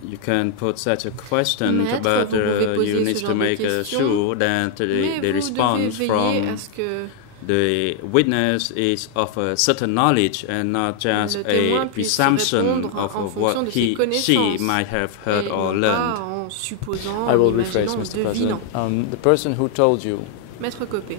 you can put such a question, Maître, but uh, you need to make uh, question, sure that the, the response from à ce que the witness is of a certain knowledge and not just a presumption of of what he she might have heard or learned. pas en supposant, I will rephrase, Mr. President. Um, the person who told you Maître Copé,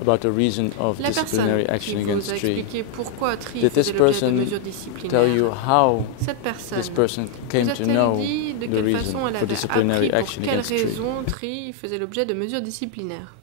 about the reason of la personne disciplinary qui action vous against a Tree, expliqué pourquoi Tri did this faisait l'objet de person mesures tell you disciplinaires, how cette personne this person came vous to a-t-elle know dit de the quelle reason façon elle for avait disciplinary appris action pour quelle against Tree? raison Tri faisait l'objet de mesures disciplinaires?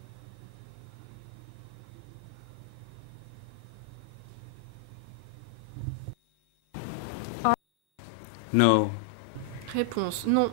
No, Réponse non.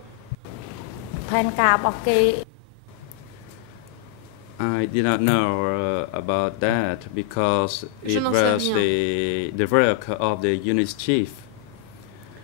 I did not know uh, about that because it was the, the work of the unit chief.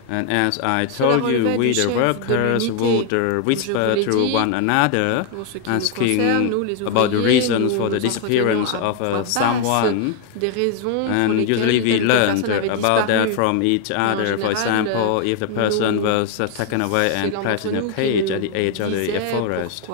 And as I told you, we the workers would uh, whisper to one another, pour ce qui nous concerne, nous, asking about the reasons for the disappearance of uh, someone. des raisons pour And usually we telle ou telle learned about that from each other. For example, if the person was uh, taken away and placed in a cage at the edge of the forest.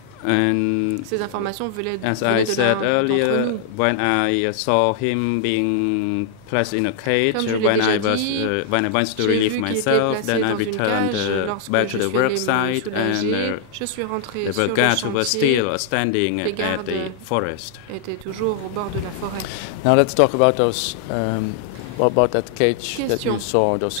And Ces informations venaient, As venaient I de said earlier, nous. when I uh, saw him being placed in a cage, Comme je l'ai when I was uh, when I went to relieve vu qu'il était myself, then I returned cage. uh, back to the suis work site, and soulager, uh, je suis rentré the sur le guards were still standing Les at the forest. au bord de la forêt. Now let's talk about those um, about that cage that you saw, those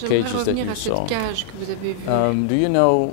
cages that you saw. cage que vous avez vue. Um, do you know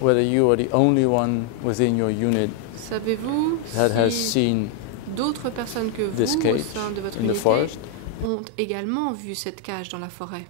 whether you are the only one within your unit Savez-vous that has si seen d'autres personnes que vous au sein de votre unité ont également vu cette cage dans la forêt?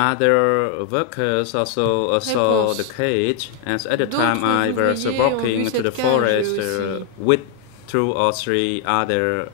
Other workers also uh, saw the cage, as at the time I was walking to the forest uh, with two or three other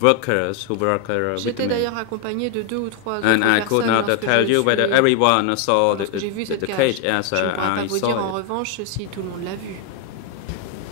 workers who work uh, with me. accompagné de deux ou trois And I could not uh, tell you whether everyone saw the, lorsque j'ai vu the, the cage. cage as uh, I vous dire en saw it. revanche si tout le monde vu.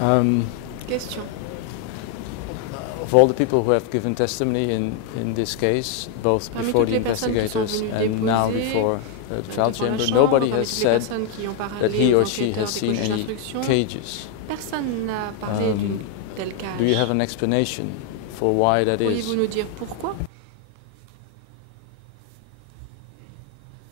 Um, Question. Of all the people who have given testimony in, in this case, both Parmi before the les personnes qui sont investigators and now before uh, the trial chamber, chambre, nobody has said personnes qui ont parlé that he or she has seen any cages. Personne n'a parlé Um. Do you have an explanation for why that is? Nous dire pourquoi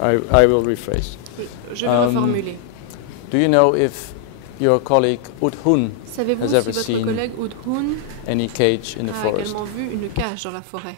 I, I will rephrase. Je vais Um, reformuler. Do you know if your colleague Ud Hun has ever votre seen collègue Hoon any cage in the forest? vu une cage dans la forêt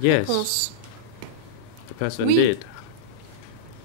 Yes, Réponse. the person Oui. did.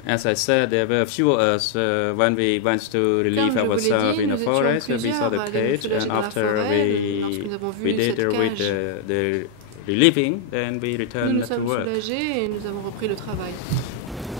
As I said, there were a few of us uh, when we went to relieve Comme je vous l'ai ourselves in the nous étions forest. We saw the à aller nous cage, and after forêt. We nous avons vu we did cette with the, the relieving, then we nous nous to sommes work. soulagés et nous avons repris le travail.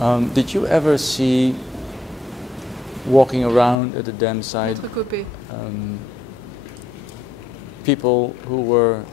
Um, did you ever see walking around at the dam site um, people who were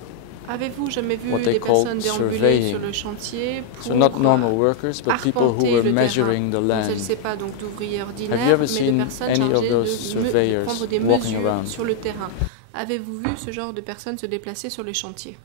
avez-vous jamais vu what they des personnes déambuler surveying? sur le chantier pour so not normal workers but people who were le measuring the ne land? s'agissait pas donc d'ouvriers Have you ordinaires, ever mais de seen personnes any of chargées de, prendre des mesures sur le terrain. Avez-vous vu ce genre de personnes se déplacer sur les chantiers?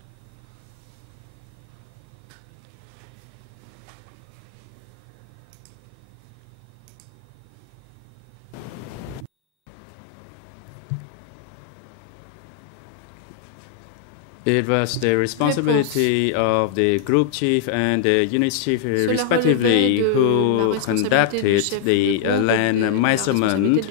It was the responsibility of the group chief and the unit chief, respectively, who conducted the uh, land measurement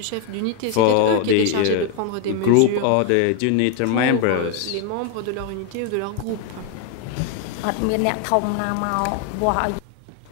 for the uh, group or the unit members. les membres de leur unité ou de leur groupe.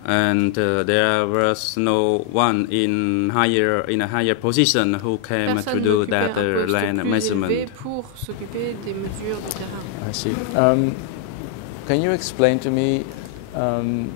And uh, there was no one in higher in a higher position who came to do that uh, land measurement. pour s'occuper des mesures de terrain. I see. Um, can you explain to me um,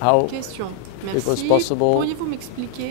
how Question. it was possible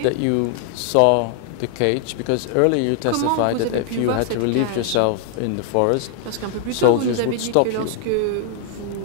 that you saw the cage? Because earlier you testified that if you had to relieve cage? yourself in the forest, Parce qu'un peu plus tôt, vous soldiers nous avez would stop que you,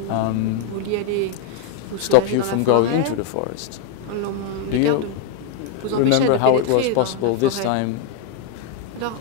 vous um, vous stop you from going into the forest. Do you remember how it was possible this time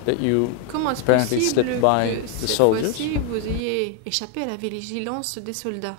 that you apparently slipped by the soldiers? vous ayez échappé à la vigilance des soldats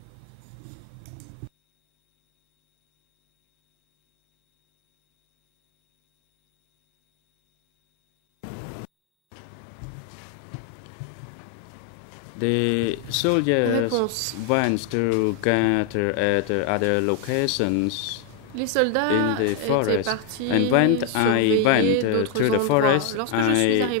The soldiers Réponse. went to gather at other locations Les soldats in the forest. partis And when I went uh, to the forest, Lorsque je suis I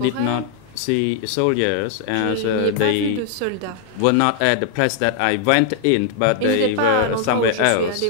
did not see soldiers as uh, ai pas vu they de were not at the place that I went in, but Ils they n'étaient pas à were somewhere else.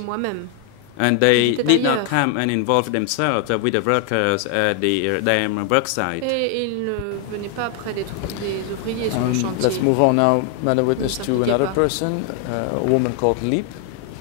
Allé moi-même. And they did not come and involve themselves with the workers at the uh, dam work site. Et ils ne venaient pas près des, des ouvriers sur le Um, chantier. let's move on now, Madam Witness, to another pas. person, uh, a woman called Leap.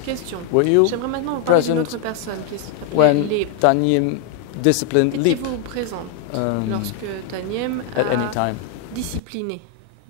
Question. Were you J'aimerais maintenant vous parler d'une present autre personne qui s'appelait when Leap. Tanyim disciplined Leap Étiez-vous présent um, lorsque Taniem at any a time? discipliné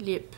Leap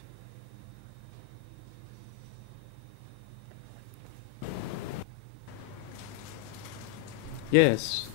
Yes,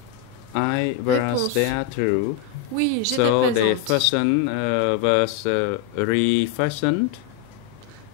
I was there too. Oui, j'étais So the présente. person uh, was uh, refashioned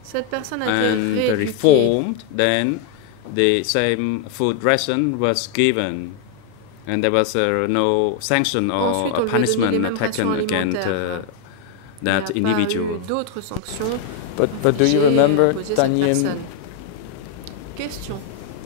Cette personne a and été reformed. Then the same food ration was given, and there was uh, no sanction or Ensuite, on a lui a donné les punishment mêmes taken against uh, Il n'y a that individual. eu d'autres sanctions But, but do you remember imposées Tanyim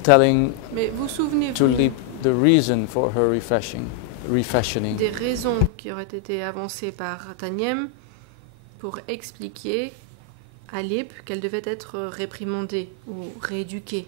telling Mais vous to souvenez-vous Leap the reason for her refashioning? refashioning? des raisons qui auraient été avancées par Taniem pour expliquer à Lip qu'elle devait être réprimandée ou rééduquée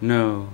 No,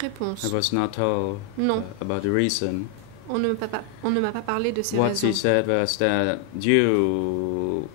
Réponse. I was not told Non. uh, about the reason. On ne m'a pas, on ne m'a pas parlé de ces What raisons. she said was that you,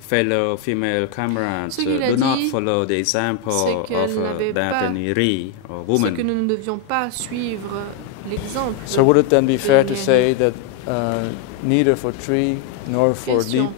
fellow female comrades, Ce qu'il a do not dit, follow the example of uh, that or woman. que nous ne devions pas suivre l'exemple. So would it then be de fair to say that uh, neither for Tree nor for Question. Leap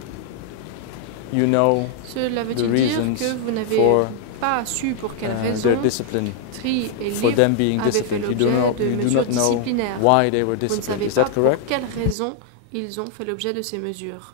you know Cela the veut-il dire reasons que vous n'avez for pas su pour quelle uh, raison their discipline, Tri et for Lip them being avaient fait disciplined? You do l'objet not, de you do mesures not know disciplinaires. why they were Vous ne disciplined. savez Is pas that pour correct? quelle raison ils ont fait l'objet de ces mesures.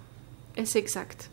Est-ce exact?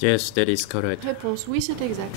Yes, that is correct. Réponse oui, c'est exact.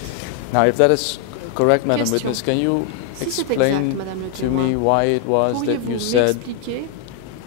Now, if that is correct, Madam Question. Witness, can you Si c'est explain exact, Madame le to me why it was that you said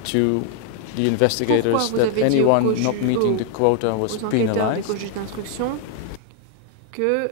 to the investigators that anyone not meeting the quota was penalized? que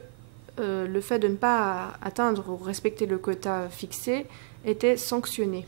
euh, le fait de ne pas atteindre ou respecter le quota fixé était sanctionné.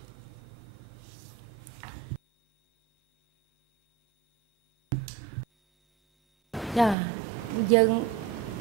Yeah.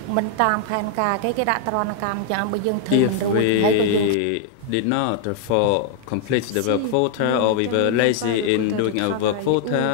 យើងមិនតាមផែនការគេគេដាក់ត្រណកម្មយ៉ាងបើយើងធ្វើមិន If រួចហើយក៏យើង we did not uh, for complete the work quota or we were lazy in doing our work quota,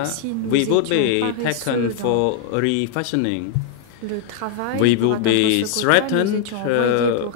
we would be taken for refashioning. Le travail We will be threatened uh,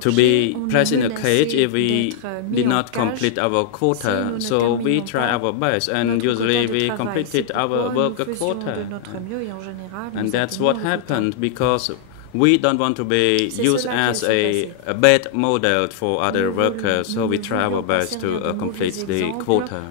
to be reforgés, on nous placed in a cage if we did not complete our quota. So we try our best, and usually we completed our work quota. mieux en général, And that's what happened because we don't want to be used as a, a bad model for other workers, so we try our best to uh, complete the quota.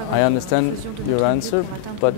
Pour les autres I understand your answer, but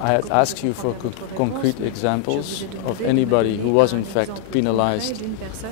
I had asked you for co concrete examples of anybody who was in fact penalized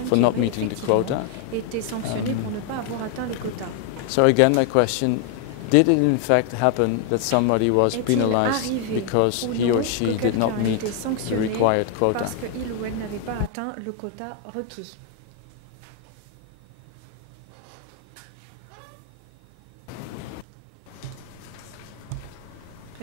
for not meeting the quota. Um, so again, my question, did it in fact happen that somebody was penalized because he or she did not meet the required quota?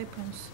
Réponse.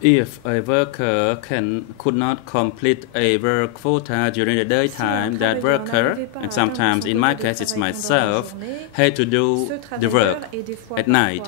If a worker can could not complete a work quota during the daytime, that worker, and sometimes in my case it's myself, had to do the work at night,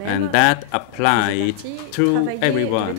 and that applied to everyone.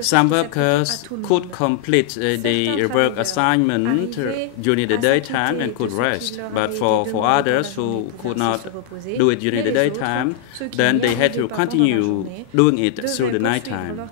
Some workers could complete uh, the work assignment during the daytime and could rest, but for, for others who could not do it during the daytime, then they had to continue doing it through the nighttime.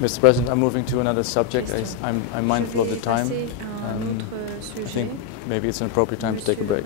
Mr. President, I'm moving to another subject. I, am I'm mindful of the time. Um, I think maybe it's an appropriate time to take a break.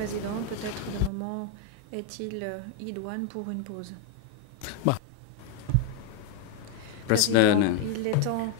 President,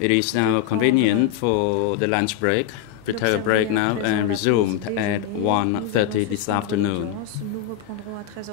it is now convenient for the lunch break we take a break now and resume at 1.30 this afternoon.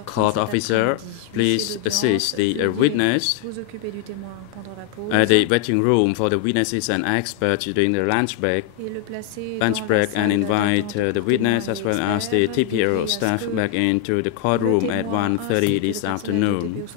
Court officer, please assist the uh, witness at the waiting room for the witnesses and experts during the lunch break, lunch break and invite uh, the witness as well as the TPO staff back into the courtroom at 1.30 this afternoon.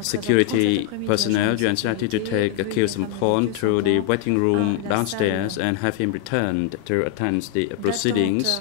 Security personnel, you are instructed to take accused Pawn through the waiting room downstairs and have him returned to attend the proceedings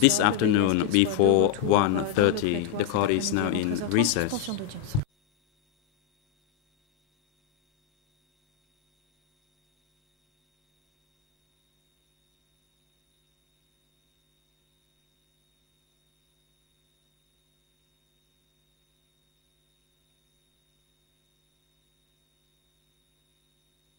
this afternoon before 1.30. The court is now in recess.